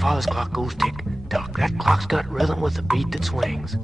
grandfather's clock goes tick tock. That clock's got rhythm with a beat that swings.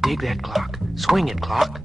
Dig that clock. Swing it, clock.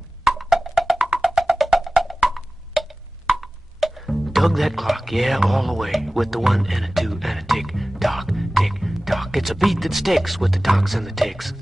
Dug that clock, yeah, all the way, with the one and a two and a tick tock, tick tock. It's a beat that sticks with the tocks and the ticks.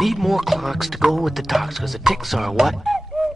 Need more clocks to go with the tocks, cause the ticks are what?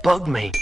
Bug me.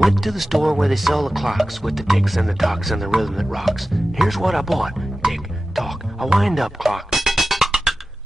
Went to the store where they sell the clocks with the ticks and the tocks and the rhythm that rocks. Here's what I bought. Tick, tock, a wind-up clock,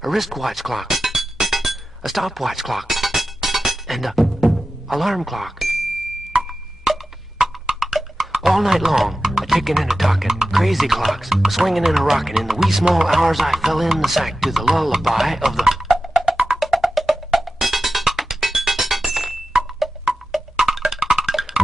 a wristwatch clock, a stopwatch clock, and a alarm clock. All night long, a ticking and a talking, crazy clocks, a swinging and a rocking. In the wee small hours, I fell in the sack to the lullaby of the.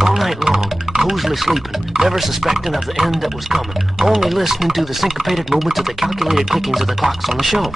All night long, cozily sleeping, never suspecting of the end that was coming, only listening to the syncopated movements of the calculated clickings of the clocks on the shelf.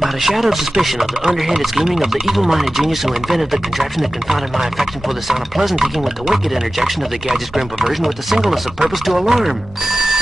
Not a shadowed suspicion of the underhanded scheming of the evil-minded genius who invented the contraption that confounded my affection for the sound of pleasant ticking with the wicked interjection of the gadget's grim perversion with the singleness of purpose to alarm.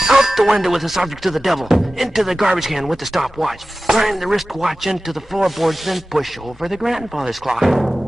Out the window with the subject to the devil, into the garbage can with the stopwatch, grind the wristwatch into the floorboards, then push over the grandfather's clock.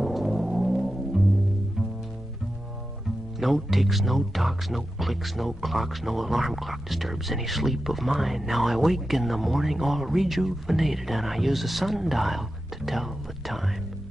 No ticks, no tocks, no clicks, no clocks, no alarm clock disturbs any sleep of mine. Now I wake in the morning all rejuvenated, and I use a sundial to tell the time.